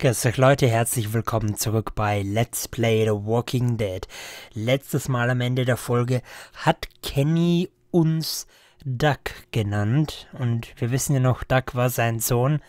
Grüß euch Leute, herzlich willkommen zurück bei Let's Play The Walking Dead. Letztes Mal am Ende der Folge hat Kenny uns Duck genannt und wir wissen ja noch, Duck war sein Sohn.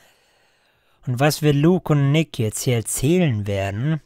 Und was wir Luke und Nick jetzt hier erzählen werden,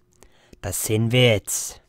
das sehen wir jetzt.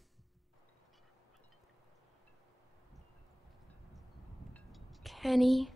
Kenny.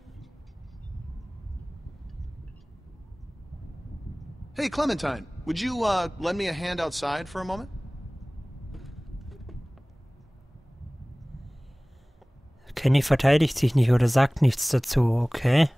Hey, Clementine, would you uh, lend me a hand outside for a moment? Kenny verteidigt sich nicht oder sagt nichts dazu, okay?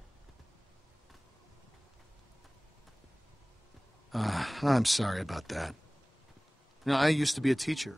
Uh, I'm sorry about that. You know, I used to be a teacher,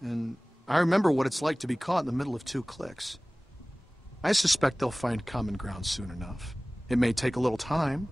and I remember what it's like to be caught in the middle of two cliques. I suspect they'll find common ground soon enough. It may take a little time,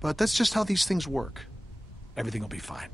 but that's just how these things work. Everything will be fine.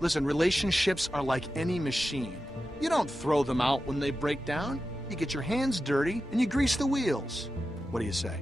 Listen, relationships are like any machine. You don't throw them out when they break down. You get your hands dirty and you grease the wheels. What do you say?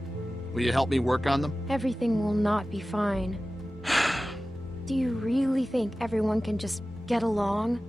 Will you help me work on them? Everything will not be fine. Do you really think everyone can just get along?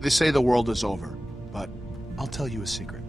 They say the world is over, but I'll tell you a secret.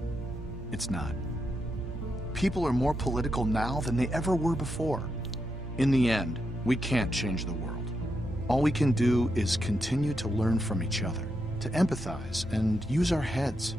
It's not. People are more political now than they ever were before. In the end, we can't change the world. All we can do is continue to learn from each other, to empathize, and use our heads.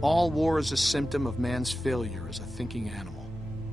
All war is a symptom of man's failure as a thinking animal.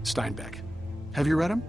Steinbeck. Have you read him?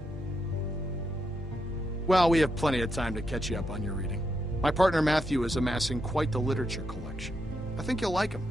Well, we have plenty of time to catch you up on your reading. My partner Matthew is amassing quite the literature collection. I think you'll like him.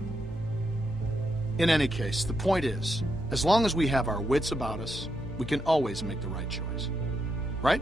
In any case, the point is, as long as we have our wits about us, we can always make the right choice. Right?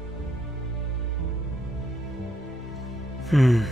Hm.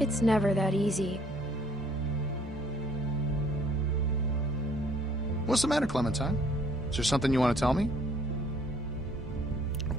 It's never that easy. What's the matter, Clementine? Is there something you want to tell me?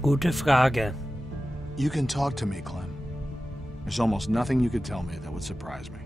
Gute Frage. You can talk to me, Clem. There's almost nothing you could tell me that would surprise me.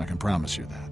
I can promise you that.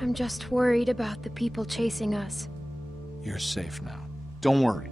I'm just worried about the people chasing us. You're safe now. Don't worry.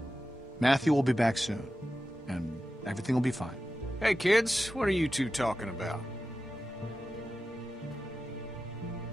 Matthew will be back soon, and everything will be fine. Hey kids, what are you two talking about?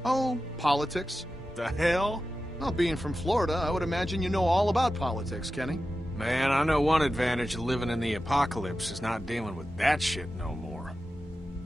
Oh, politics. The hell? Well, being from Florida, I would imagine you know all about politics, Kenny. Man, I know one advantage of living in the apocalypse is not dealing with that shit no more.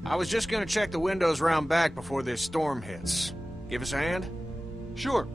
I was just gonna check the windows round back before this storm hits. Give us a hand? Sure.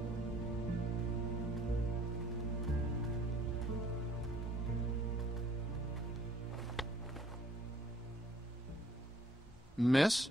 Miss?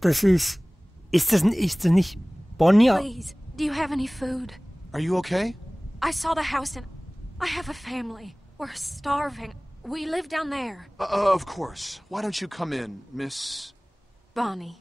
Das ist. Ist das, ist das nicht Bonnie? Please, do you have any food? Are you okay? I saw the house and I have a family. We're starving. We live down there. Uh, uh, of course. Why don't you come in, Miss... Bonnie.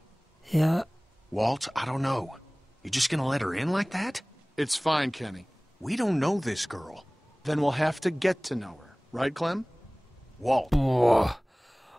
Yeah. Walt, I don't know. You just gonna let her in like that? It's fine, Kenny. We don't know this girl. Then we'll have to get to know her. Right, Clem? Walt. boah.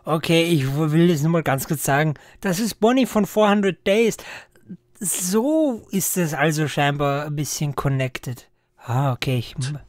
Okay, ich will jetzt nur mal ganz kurz sagen, das ist Bonnie von 400 Days. So ist es also scheinbar ein bisschen connected. Ah, okay, ich m-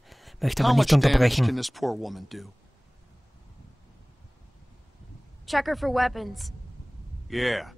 möchte How aber much nicht damage can unterbrechen. this poor woman do? Check her for weapons. Yeah.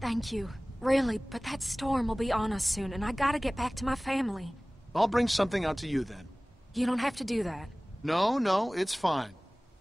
Thank you. Really, but that storm will be on us soon, and I gotta get back to my family. I'll bring something out to you then. You don't have to do that. No, no, it's fine.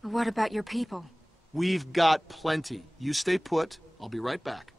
What about your people? We've got plenty. You stay put. I'll be right back.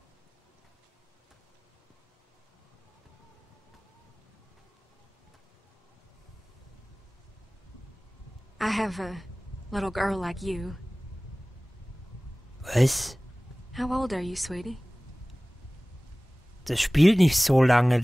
I have a little girl like you. Was? How old are you, sweetie? Das spielt nicht so lange.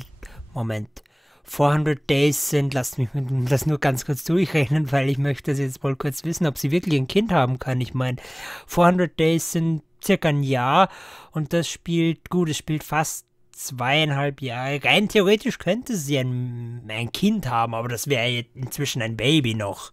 Moment. 400 Days sind, lasst mich das nur ganz kurz durchrechnen, weil ich möchte das jetzt wohl kurz wissen, ob sie wirklich ein Kind haben kann. Ich meine, 400 Days sind circa ein Jahr und das spielt, gut, es spielt fast zweieinhalb Jahre. Rein theoretisch könnte sie ein, ein Kind haben, aber das wäre inzwischen ein Baby noch.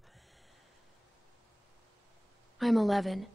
I'm 11.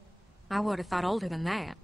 I would have thought older than that.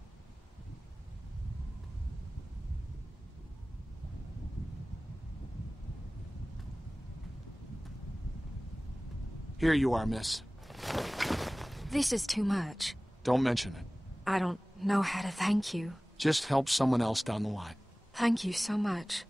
Here you are, miss. This is too much. Don't mention it. I don't know how to thank you. Just help someone else down the line. Thank you so much.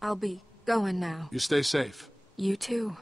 I'll be going now. You stay safe. You too.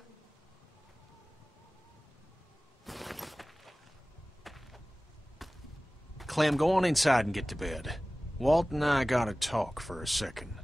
Clem, go on inside and get to bed. Walt and I gotta talk for a second.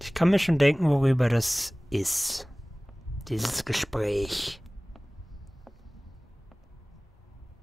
Ich kann mir schon denken, worüber das ist. Dieses Gespräch.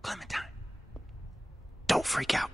Clementine. Don't freak out.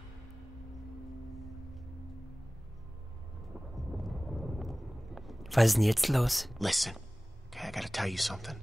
Was ist denn jetzt los? Listen. Okay, I gotta tell you something.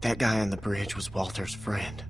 That guy on the bridge was Walter's friend.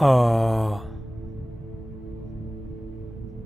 Oh.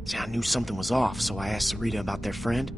See, I knew something was off, so I asked Sarita about their friend.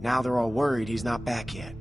Now they're all worried he's not back yet.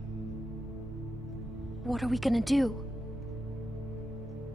What are we gonna do?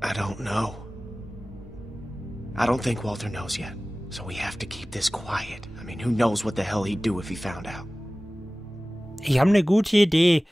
I don't know. I don't think Walter knows yet, so we have to keep this quiet. I mean, who knows what the hell he'd do if he found out. Ich habe eine gute Idee.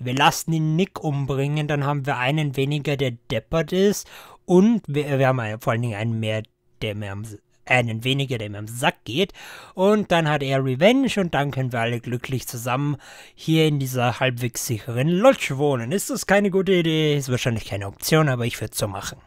Wir lassen den Nick umbringen, dann haben wir einen weniger, der deppert ist. Und wir, wir haben vor allen Dingen einen mehr, der mir am, einen weniger, der mir am Sack geht. Und dann hat er Revenge und dann können wir alle glücklich zusammen hier in dieser halbwegs sicheren Lodge wohnen. Ist das keine gute Idee? Ist wahrscheinlich keine Option, aber ich würde es so machen.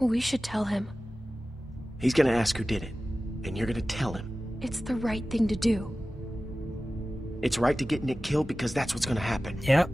We should tell him. He's gonna ask who did it, and you're gonna tell him. It's the right thing to do. It's right to get Nick killed because that's what's gonna happen. Ja,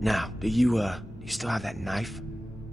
Now, do you, uh, do you still have that knife?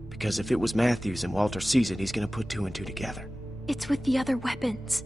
Because if it was Matthews and Walter sees it, he's gonna put two and two together. It's with the other weapons.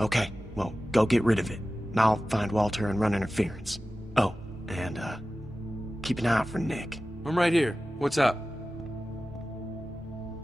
Okay, well, go get rid of it. And I'll find Walter and run interference. Oh, and, uh, keep an eye out for Nick. I'm right here. What's up?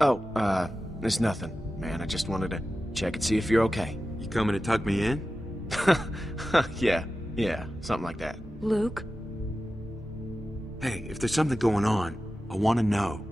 Oh, uh, it's nothing, man. I just wanted to check and see if you're okay. You coming to tuck me in? yeah, yeah, something like that. Luke, Hey, if there's something going on, I want to know.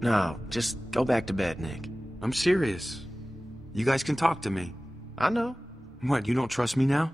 No, just go back to bed, Nick. I'm serious. You guys can talk to me. I know. What, you don't trust me now?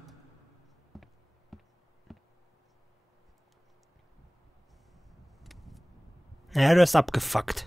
ja, du hast abgefuckt.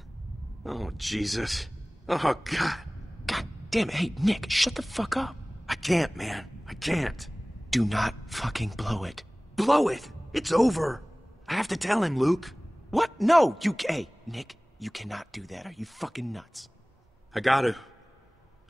Oh, Jesus. Oh, God. God damn it. Hey, Nick, shut the fuck up. I can't, man. I can't. Do not fucking blow it. Blow it. It's over. I have to tell him, Luke. What? No, you. Hey, Nick, you cannot do that. Are you fucking nuts? I gotta.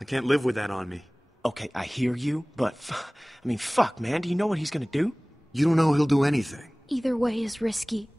I can't live with that on me. Okay, I hear you, but. f- I mean, fuck, man. Do you know what he's gonna do? You don't know he'll do anything. either way is risky.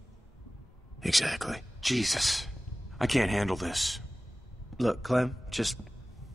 Exactly. Jesus. I can't handle this. Look, Clem, just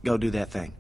go do that thing,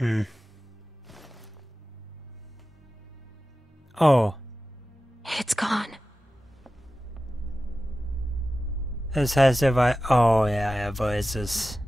alright? Oh, It's gone. das heißt, er war. Oh ja, er weiß es.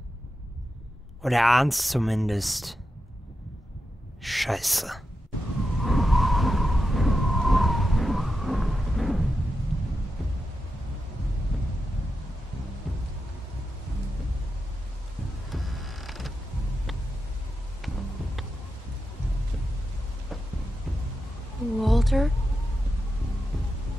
Oder er ahnt's zumindest. Scheiße.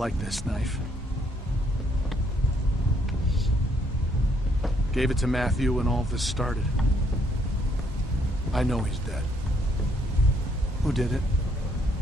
Liked this knife. Gave it to Matthew when all this started. I know he's dead. Who did it?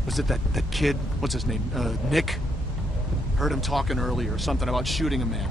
Was it that, that kid? What's his name? Uh, Nick? Heard him talking earlier, something about shooting a man.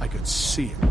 I could see it.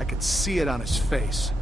I could see it on his face.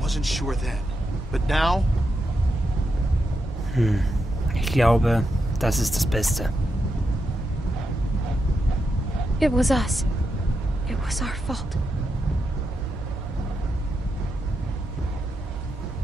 Wasn't sure then. But now, Ich glaube, das ist das Beste. It was us. It was our fault.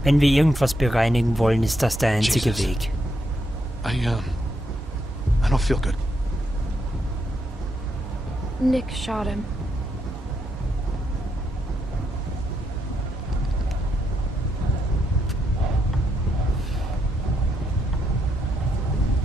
Wenn wir irgendwas bereinigen wollen, ist das der einzige Jesus. Weg. I, um... don't feel good. Nick shot him.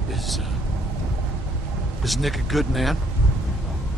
Is, uh, is Nick a good man?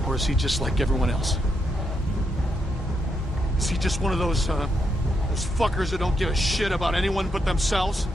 Or is he just like everyone else? Is he just one of those, uh, those fuckers that don't give a shit about anyone but themselves?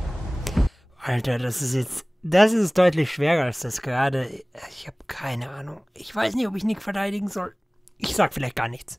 Alter, das ist jetzt. Das ist deutlich schwerer als das gerade. Ich habe keine Ahnung. Ich weiß nicht, ob ich Nick verteidigen soll. Ich sag vielleicht gar nichts.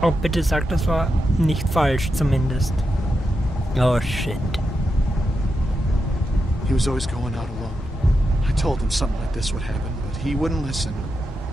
Oh, bitte sag, das war nicht falsch, zumindest. Oh, shit. He was always going out alone. I told him something like this would happen, but he wouldn't listen.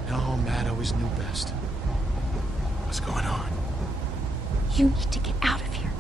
No, Matt always knew best. What's going on? You need to get out of here.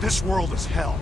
This world is hell.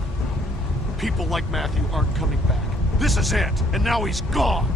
People like Matthew aren't coming back. This is it, and now he's gone.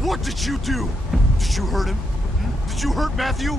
What did you do? Did you hurt him? Hmm? Did you hurt Matthew?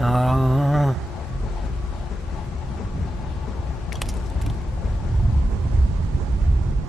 Ah.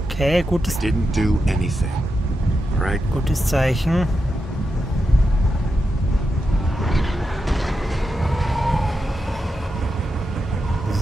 Okay, gutes, Didn't do anything. All right? gutes Zeichen.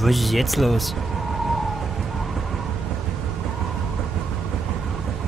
Was ist jetzt los?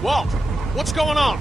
Walt, what's going on?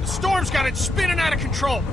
The storm's got it spinning out of control.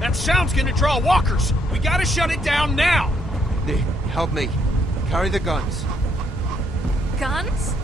That sound's gonna draw walkers. We gotta shut it down now. Nick, help me. Carry the guns. Guns?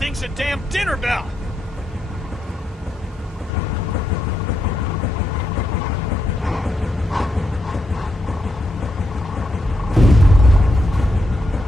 Thing's a damn dinner bell.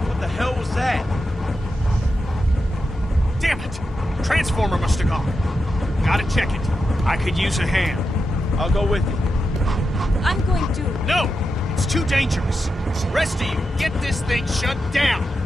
What the hell was that? Damn it! Transformer must have gone. Gotta check it. I could use a hand. I'll go with you. I'm going to. No! It's too dangerous. Rest of you, get this thing shut down.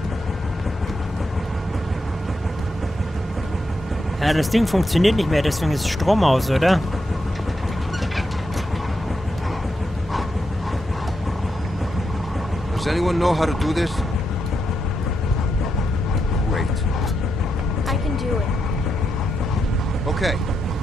Ja, das Ding funktioniert nicht mehr, deswegen ist Strom aus, oder? Does anyone know how to do this? Great. I can do it. Okay,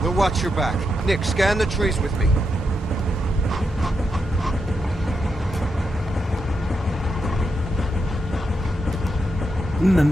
we'll watch your back. Nick, scan the trees with me.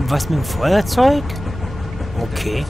Was mit dem Feuerzeug? Okay.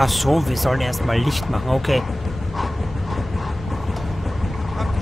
Ach so, wir sollen erstmal Licht machen, okay.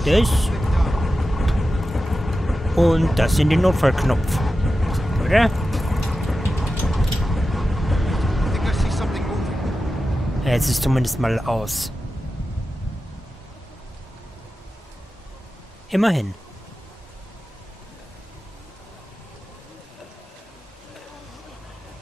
Das und das in den Notfallknopf. Oder? Jetzt ist zumindest mal aus. Immerhin.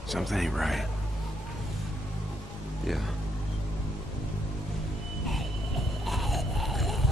Something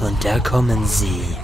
Und da kommen sie.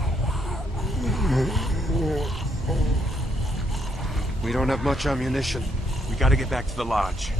We don't have much ammunition. We gotta get back to the lodge.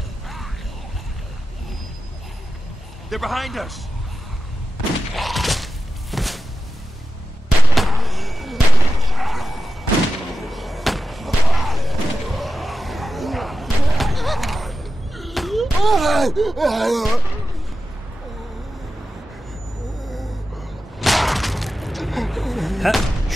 They're behind us!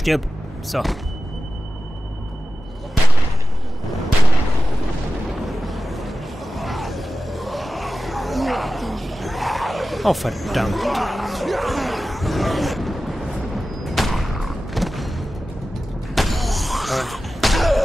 Stirb. So. Oh, verdammt.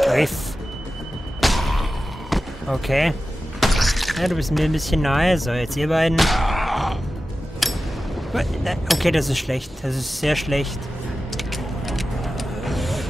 Griff. Okay. Ja, du bist mir ein bisschen nahe. So, jetzt ihr beiden. Okay, das ist schlecht. Das ist sehr schlecht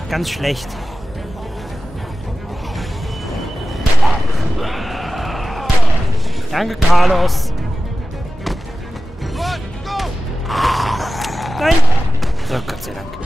ganz schlecht. Danke, Carlos. Nein! So, Gott sei Dank.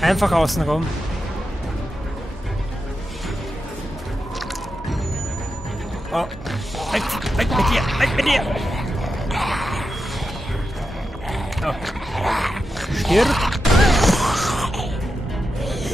Einfach außenrum. Mit dir! Oh. Stirb!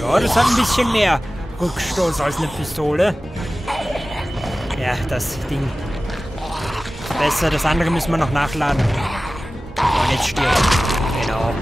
Ja, das hat ein bisschen mehr Rückstoß als eine Pistole. Ja, das Ding besser. Das andere müssen wir noch nachladen. Und jetzt stirbt. Genau.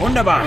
Wunderbar.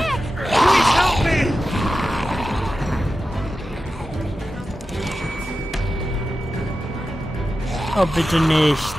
Oh, bitte nicht.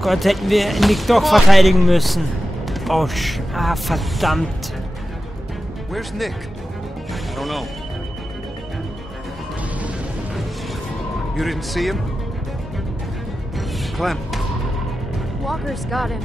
Gott, hätten wir Nick doch verteidigen müssen. Oh, sch ah, verdammt. Where's Nick? I don't know. You didn't see him? Clem. Walker's got him.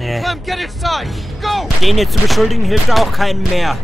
Nee. Clem, get inside! Go! Den jetzt zu beschuldigen hilft auch keinem mehr.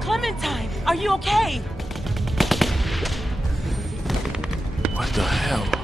Clementine, are you okay? What the hell?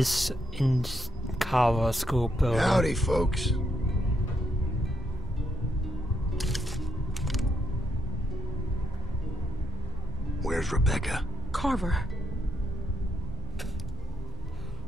Ist in Carvers Gruppe. oder? Howdy, folks. Where's Rebecca? Carver.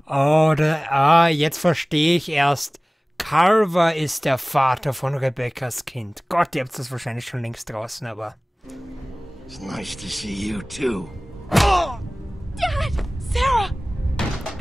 Oh, da, ah, jetzt verstehe ich erst. Carver ist der Vater von Rebecca's Kind. Gott, ihr habt das wahrscheinlich schon längst draußen, aber. It's nice to see you, too. Dad! Sarah!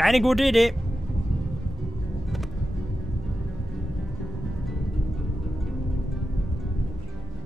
Keine gute Idee.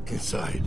Inside.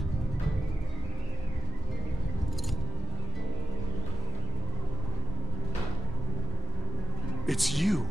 It's you.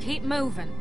Keep moving.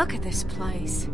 Look at this place.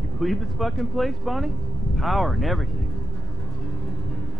You believe this fucking place, Bonnie? Power and everything.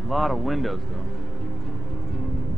A lot of windows, though.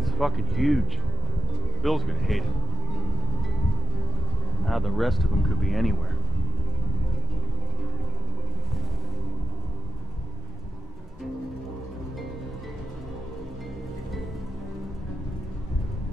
It's fucking huge. Bill's gonna hate it. Now the rest of them could be anywhere.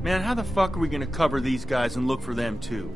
Man, how the fuck are we gonna cover these guys and look for them too?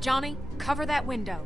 Johnny, cover that window.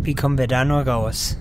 Wie kommen wir da nur raus?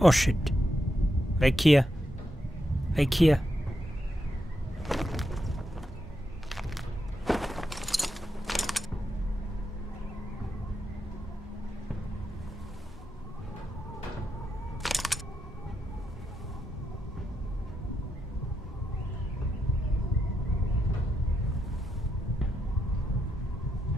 Oh shit. Weg hier. Weg hier.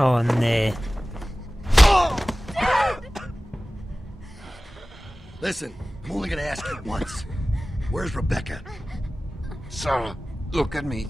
Oh nee. Listen, I'm only gonna ask you once. Where's Rebecca? Sarah, look at me.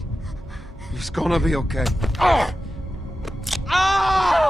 It's gonna be okay. oh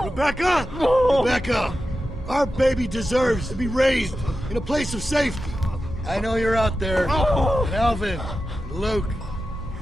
Rebecca! Rebecca! Our baby deserves to be raised in a place of safety. I know you're out there. And Alvin, and Luke,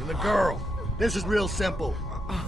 and the girl. This is real simple.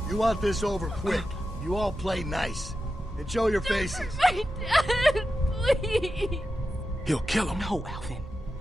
You want this over quick. You all play nice. And show your faces. My dad, please. He'll kill him. No, Alvin.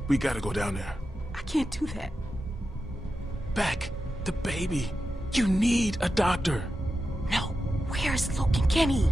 We gotta go down there. I can't do that. Back, the baby. You need a doctor. No. Where's Luke and Kenny?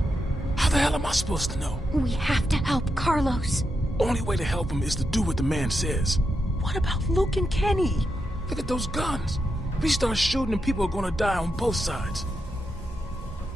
How the hell am I supposed to know? We have to help Carlos. Only way to help him is to do what the man says. What about Luke and Kenny? Look at those guns. If we start shooting and people are gonna die on both sides.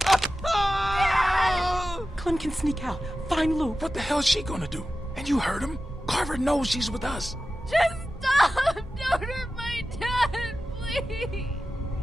Clem can sneak out. Find Luke. What the hell's she gonna do? And you heard him. Carver knows she's with us. Just stop! Don't hurt my dad, please!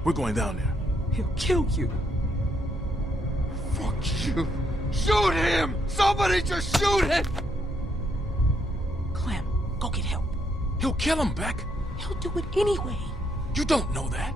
We're going down there. He'll kill you. Fuck you. Shoot him! Somebody just shoot him! Clem, go get help. He'll kill him, Beck. He'll do it anyway. You don't know that.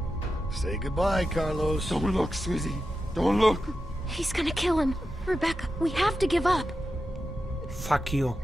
Say goodbye, Carlos. Don't look, sweetie. Don't look. He's gonna kill him. Rebecca, we have to give up. Fuck you.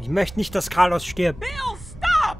Ich möchte nicht, dass Carlos stirbt. Bill, stop!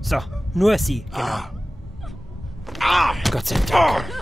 So, nur sie, genau. Gott sei Dank.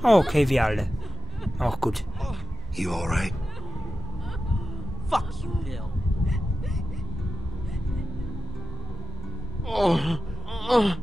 Okay, wir alle. Auch gut. You alright? Oh, oh.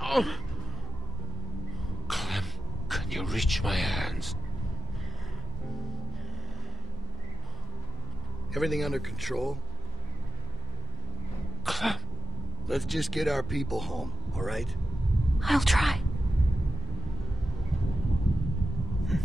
Oh. Clem, can you reach my hands? Everything under control? Clem. Let's just get our people home, alright? I'll try. Hmm.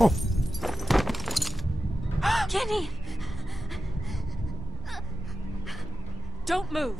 Oh, Kenny! Don't move.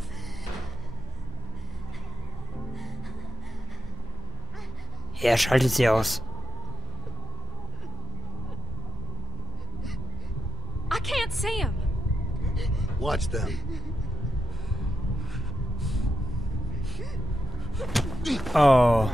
er schaltet sie aus. I can't see him. Watch them. Oh.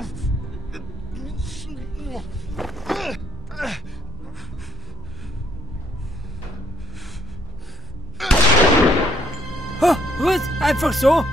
Was? Einfach so?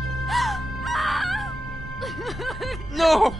No!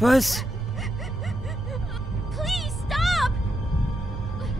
Was? Please stop!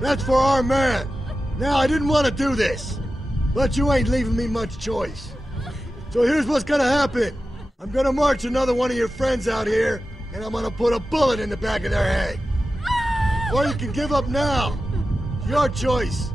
That's for our man. Now, I didn't want to do this, but you ain't leaving me much choice. So here's what's gonna happen. I'm gonna march another one of your friends out here, and I'm gonna put a bullet in the back of their head. Or you can give up now. Your choice.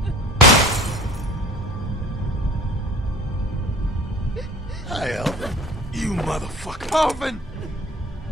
Hi, Alvin. You motherfucker. Alvin!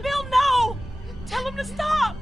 Bill, no! Tell him to stop!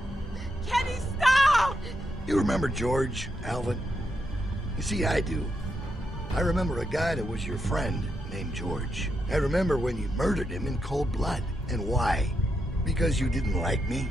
Kenny, stop! You remember George, Alvin? You see, I do. I remember a guy that was your friend named George. I remember when you murdered him in cold blood. And why? Because you didn't like me?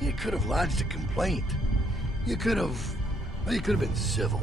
You could have lodged a complaint. You could have. Well, you could have been civil.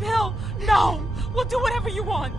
Bill, no! We'll do whatever you want!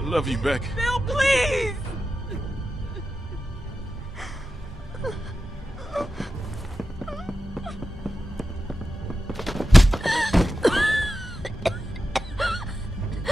I love you, Beck. Bill, please!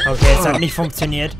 Okay, es hat nicht funktioniert.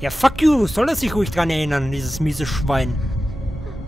Ja, fuck you. Soll er sich ruhig dran erinnern, dieses miese Schwein.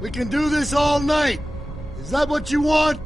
We can do this all night. Is that what you want?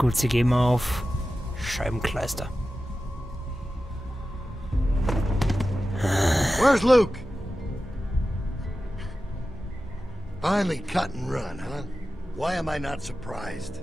Gut, sie geben auf. Scheibenkleister. Where's Luke? Finally cut and run, huh? Why am I not surprised?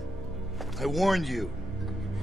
I warned you.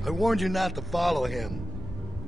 I warned you not to follow him.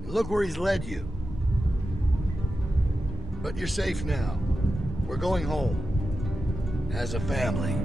Look where he's led you. But you're safe now. We're going home. As a family.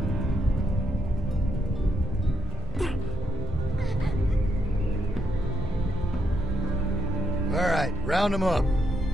All right, round them up.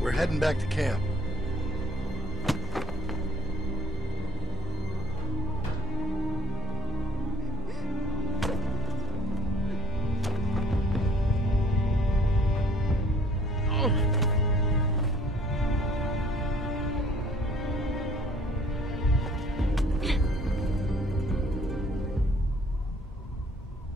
We're heading back to camp.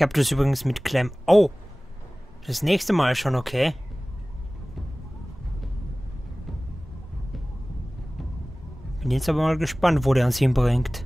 Ich habe das übrigens mit Clem. Oh! Das nächste Mal schon okay. Bin jetzt aber mal gespannt, wo der uns hinbringt.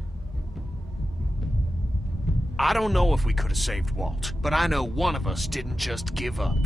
I don't know if we could have saved Walt, but I know one of us didn't just give up.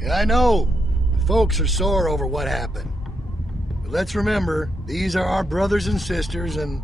Yeah, I know. The folks are sore over what happened. But let's remember, these are our brothers and sisters, and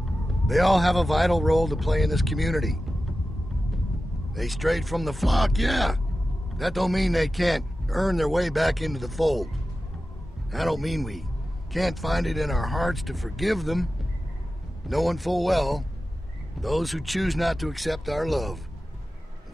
they all have a vital role to play in this community. They strayed from the flock, yeah. That don't mean they can't earn their way back into the fold. I don't mean we can't find it in our hearts to forgive them, knowing full well those who choose not to accept our love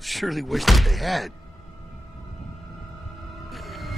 surely wish that they had.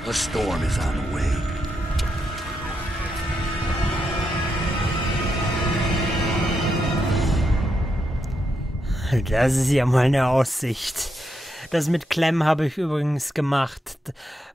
A storm is on the way. Das ist ja mal eine Aussicht. Das mit Clem habe ich übrigens gemacht,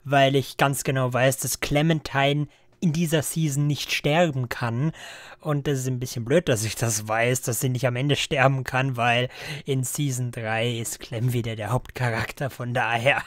weil ich ganz genau weiß, dass Clementine in dieser Season nicht sterben kann. Und das ist ein bisschen blöd, dass ich das weiß, dass sie nicht am Ende sterben kann, weil in Season 3 ist Clem wieder der Hauptcharakter. Von daher.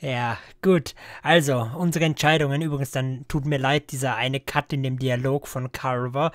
Ja, gut. Also, unsere Entscheidungen. Übrigens, dann tut mir leid, dieser eine Cut in dem Dialog von Carver.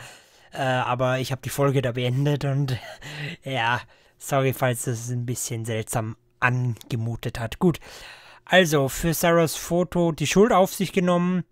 Äh, aber ich habe die Folge da beendet und ja, sorry, falls das ein bisschen seltsam angemutet hat. Gut. Also, für Sarahs Foto die Schuld auf sich genommen.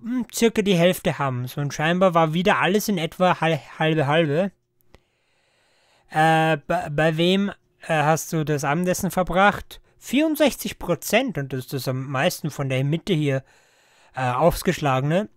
Hm, circa die Hälfte haben es. Und scheinbar war wieder alles in etwa halbe halbe. Äh, bei, wem äh, hast du das Abendessen verbracht? 64 Prozent. Und das ist das am meisten von der Mitte hier äh, aufgeschlagene.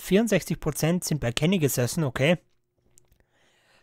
64% sind bei Kenny gesessen, okay.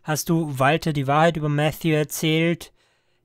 Hast du Walter die Wahrheit über Matthew erzählt?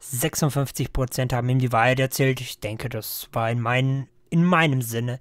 56% haben ihm die Wahrheit erzählt. Ich denke, das war in, mein, in meinem Sinne.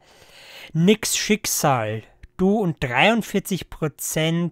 Nix Schicksal. Du und 43%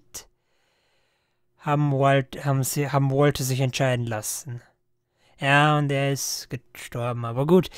haben, Walt, haben, sie, haben Walter sich entscheiden lassen. Ja, und er ist gestorben, aber gut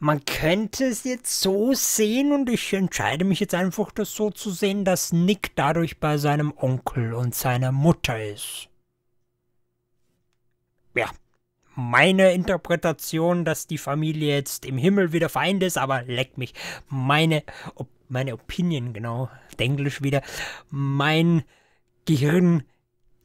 man könnte es jetzt so sehen und ich entscheide mich jetzt einfach, das so zu sehen, dass Nick dadurch bei seinem Onkel und seiner Mutter ist. Ja, meine Interpretation, dass die Familie jetzt im Himmel wieder Feind ist, aber leck mich. Meine, meine Opinion, genau, Englisch wieder. Mein Gehirn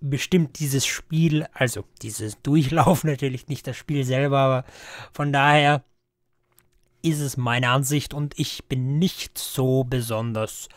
bestimmt dieses Spiel, also dieses Durchlauf natürlich nicht das Spiel selber, aber von daher ist es meine Ansicht und ich bin nicht so besonders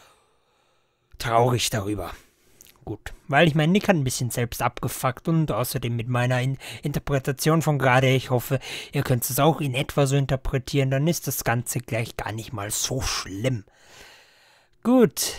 traurig darüber. Gut, weil ich meine, Nick hat ein bisschen selbst abgefuckt und außerdem mit meiner in Interpretation von gerade, ich hoffe, ihr könnt es auch in etwa so interpretieren, dann ist das Ganze gleich gar nicht mal so schlimm. Gut.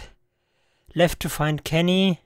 Left to find Kenny.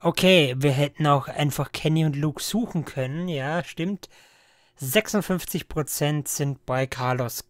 Okay, wir hätten auch einfach Kenny und Luke suchen können, ja, stimmt. 56% sind bei Carlos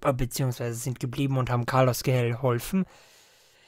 beziehungsweise sind geblieben und haben Carlos geholfen.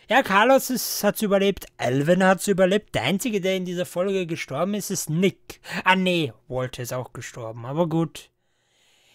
Ja, Carlos hat es überlebt, Alvin hat es überlebt. Der Einzige, der in dieser Folge gestorben ist, ist Nick. Ah, nee, Walter ist auch gestorben, aber gut.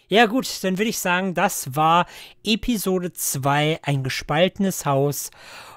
Ja, gut, dann würde ich sagen, das war Episode 2, ein gespaltenes Haus.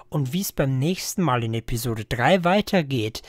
Und wie es beim nächsten Mal in Episode 3 weitergeht,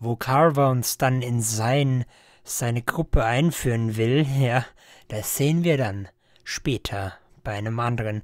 wo Carver uns dann in sein, seine Gruppe einführen will, ja, das sehen wir dann später bei einem anderen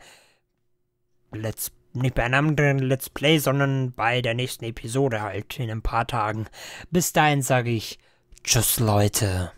Let's nicht bei einem anderen Let's Play, sondern bei der nächsten Episode halt in ein paar Tagen. Bis dahin sage ich Tschüss Leute.